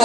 ไป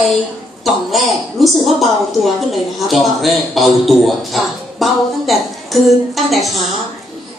กล่องแรก รู้สึกว่าเบาตัวขึ้นเลยนะคะจองแรกเบาตัวครัค่ะบเบาตั้งแต่คือตั้งแต่ขา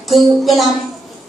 คือเวลา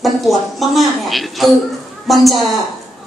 มันปวดมากๆเนี่ยคือมันจะ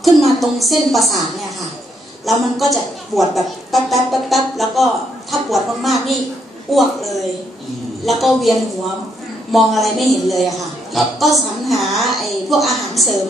ขึ้นมาตรงเส้นประสาทเนี่ยค่ะ แล้วมันก็จะปวดแบบแป๊บแป๊บแป๊บแป๊บแล้วก็ถ้าปวดมากๆนี่อ้วกเลยอืมแล้วก็เวียนหัวมองอะไรไม่เห็นเลยอะค่ะครับก็สรรหาไอ้พวกอาหารเสริม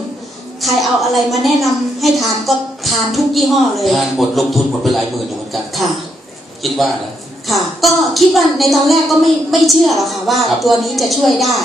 ใครเอาอะไรมาแนะนำให้ทานก็ ทานทุกยี่ห้อเลย ทานหมดลงทุนหมดไปหลายหมื่นอยู่เหมือนกันค่ะ คิดว่านะค่ะ ก็คิดว่าในตอนแรกก็ไม่ไม่เชื่อหรอกค่ะว่าครับตัวนี้จะช่วยได้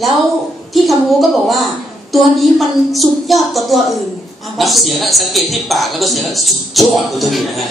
แล้วพี่คำรู้ก็บอกว่า ตัวนี้มันสุดยอดกว่าตัวอื่นอะมันน้ำเสียงนะสังเกตที่ปากแล้วก็เสียงนะสุดยอดกว่าตัวอื่นนะฮะ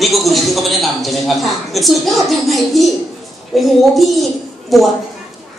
นี่ก็คือที่เขาไม่แนะนำใช่ไหมครับค่ะสุดยอดยังไงพี่โอ้โหพี่ปวด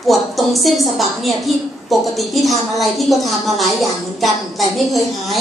ปวดตรงเส้นสะบักเนี่ยพี่ปกติพี่ทานอะไรพี่ก็ทานมาหลายอย่างเหมือนกัน แต่ไม่เคยหาย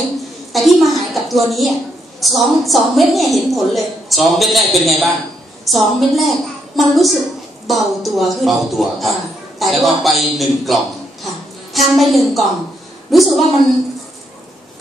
แต่พี่มาหายกับตัวนี้อะสองสองเม็ดเนี่ยเห็นผลเลยสองเม็ดแรกเป็นไงบ้างสองเม็ดแรก มันรู้สึกเบาตัวขึ้นเบาตัวครับอ่าแต่แล้วก็ว่าไปหนึ่งกล่องค่ะทานไปหนึ่งกล่อง รู้สึกว่ามัน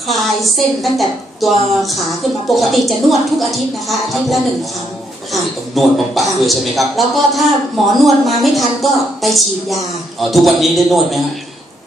คลายเส้นตั้งแต่ตัวขาขึ้นมาปกติจะนวดทุกอาทิตย์นะคะอาทิตย์ละหนึ่งครั้งค่ะต้องนวดบำบัดด้วยใช่ไหมครับ แล้วก็ถ้าหมอนวดมาไม่ทันก็ไปฉีดยาอ๋อทุกวันนี้ได้นวดไหมฮะ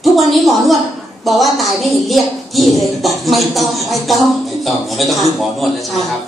ทุกวันนี้หมอนวด บอกว่าตายไม่เห็นเรียกพี่เลยบอกไม่ต้องไม่ต้องไม่ต้องไม่ต้องพึ่งหมอนวดแล้วใช่ไหมครับ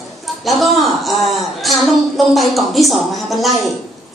แล้วก็เอ่อทานลงลงไปกล่องที่สองนะคะมันไล่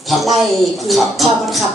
ครับไล่คือมันขับคอมันขับ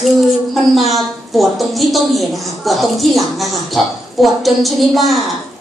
คือมันมาปวดตรงที่ต้นเหตุนะคะปวดตรงที่หลังนะคะครับปวดจนชนิดว่า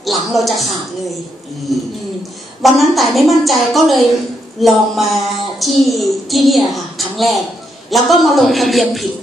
หลังเราจะขาดเลยอืมอืมวันนั้นแต่ไม่มั่นใจก็เลยลองมาที่ที่นี่นะคะครั้งแรก แล้วก็มาลงทะเบียนผิด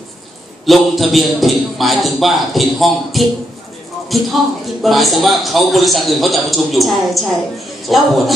ลงทะเบียนผิดหมายถึงว่าผิดห้องผิดผิดห้องผิดบหมายริษัถึทงว่าเขาบริษัทอื่นเขาจัดประชุมอยู่ ใช่ใช่สมแล้วควร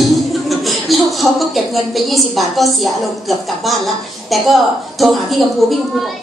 แล้วเขาก็เก็บเงินไป 20 บาทก็เสียอารมณ์เกือบกลับบ้านละแต่ก็โทรหาพี่กัมพูพี่กัมพูบอก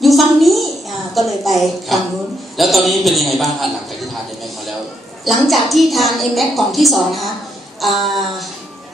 อยู่ฝั่งนี้อ่าก็เลยไปฝั่งนู้น แล้วตอนนี้เป็นยังไงบ้างฮะหลังจากที่ทานยังไงมาแล้ว หลังจากที่ทานเอ็มแกล่องที่สองนะคะอ่า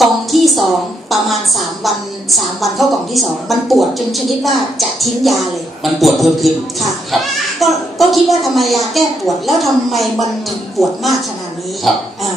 กล่องที่สองประมาณ3วัน3วันเข้ากล่องที่สองมันปวดจนชนิดว่าจะทิ้งยาเลย มันปวดเพิ่มขึ้นค่ะครับก็ก็คิดว่าทำไมยาแก้ปวดแล้วทำไมมันถึงปวดมากขนาดนี้ครับอ่า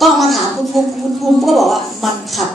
ก็มาถามคุณภูมิคุณภูมิก็บอกว่ามันขับ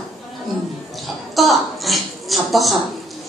อืมครับก็อะขับก็ขับ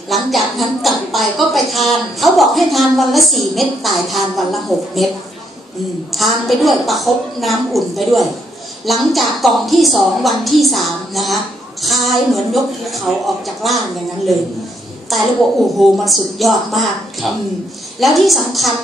หลังจากนั้นกลับไปก็ไปทาน เขาบอกให้ทานวันละสี่เม็ดตายทานวันละหกเม็ดอืมทานไปด้วยประคบน้ำอุ่นไปด้วย หลังจากกล่องที่สองวันที่สามนะคะคลายเหมือนยกภูเขาออกจากร่างอย่างนั้นเลย แต่แล้วบอกโอ้โหมันสุดยอดมากครับอืมแล้วที่สำคัญ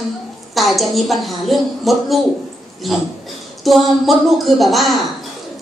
ตายจะมีปัญหาเรื่องมดลูกครับอืมตัวมดลูกคือแบบว่า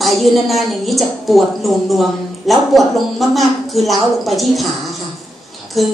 ตายยืนนานๆอย่างนี้จะปวดหน่วงนวงๆแล้วปวดลงมากๆ คือล้าวลงไปที่ขาค่ะครับคือ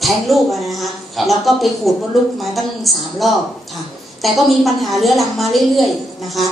แทงลูกอะนะคะครับแล้วก็ไปขูดมดลูกมาตั้งสามรอบค่ะ แต่ก็มีปัญหาเรื้อรังมาเรื่อยๆนะคะ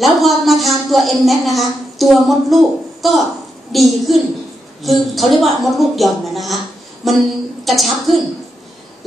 แล้วพอมาทานตัว m m a x นะคะ ตัวมดลูกก็ดีขึ้น คือเขาเรียกว่ามดลูกหย่อนนะนะคะ มันกระชับขึ้น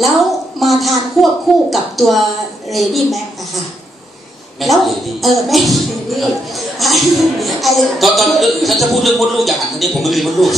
แล้วมาทานควบคู่กับตัว Lady Max อะค่ะแม่แล้วเลดี้เออแม่ Lady ไอ้ไอ้ตอนตอนถ้าจะพูดเรื่องมดลูกอย่างอันนี้ผมไม่มีมดลูก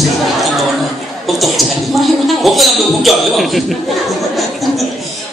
จำโดนนะผมตกใจไม่ไม่ผมก็ยังดูผมหย่อนหรือเปล่า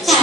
ค่ะ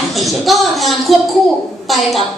ก็ทานควบคู่ไปกับ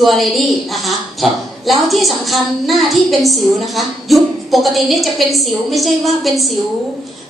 ตัว Lady นะคะ ครับ แล้วที่สำคัญหน้าที่เป็นสิวนะคะ ยุบปกตินี่จะเป็นสิวไม่ใช่ว่าเป็นสิว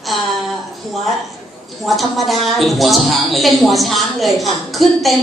อ่าหัวหัวธรรมดาเป็นหัวช้างเลยเป็นหัวช้างเลยค่ะ ขึ้นเต็ม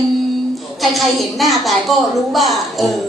ใครๆเห็นหน้าแต่ก็รู้ว่าเออ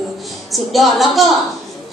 สุดยอดแล้วก็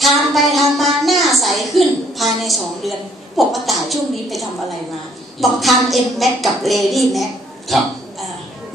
ทานไปทานมาหน้าใสขึ้นภายในสองเดือนบอกว่าตายช่วงนี้ไปทำอะไรมาบอกทานเอ็มแม็กกับเลดี้แม็กครับ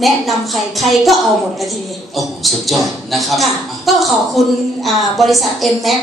แนะนำใครใครก็เอาหมดนาทีนี้โอ้โหสุดยอดนะครับค่ะอะก็ขอบคุณอ่าบริษัท m m a x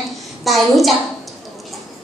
ตายรู้จัก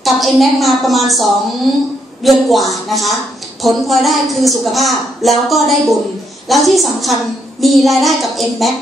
กับ m m a x มาประมาณ 2 เดือนกว่านะคะ ผลพลอยได้คือสุขภาพแล้วก็ได้บุญ แล้วที่สำคัญมีรายได้กับ m m a x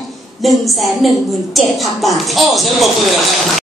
1 1 7 0 0 0 บาท โอ้เสียงปรบมือนะครับ